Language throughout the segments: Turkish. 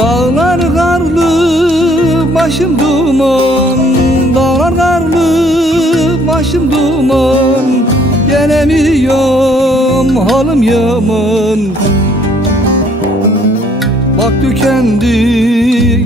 Dağlar karlı başım duman. Dağlar karlı başım duman. Gelemiyorum halim yaman. Bak tükendi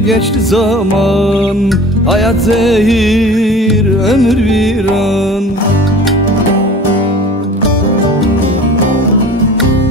geçti zaman. Hayat zehir ömür viran.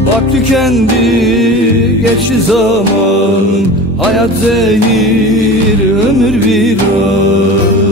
Bak tükendi geçti zaman Hayat zehir ömür viran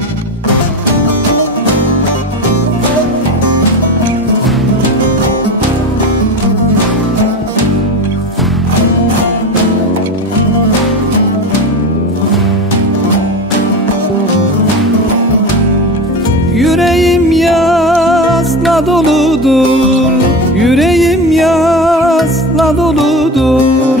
Yüreğim yasla doludur. Yüreğim yasla doludur.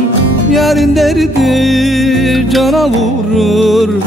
Yarın derdi cana vurur.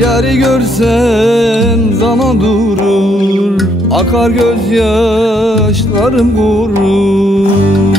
Yarı görsem zaman durur. Akar gözyaşlarım kurur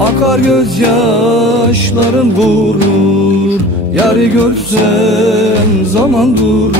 Akar gözyaşlarım vurur Yarı görsem zaman durur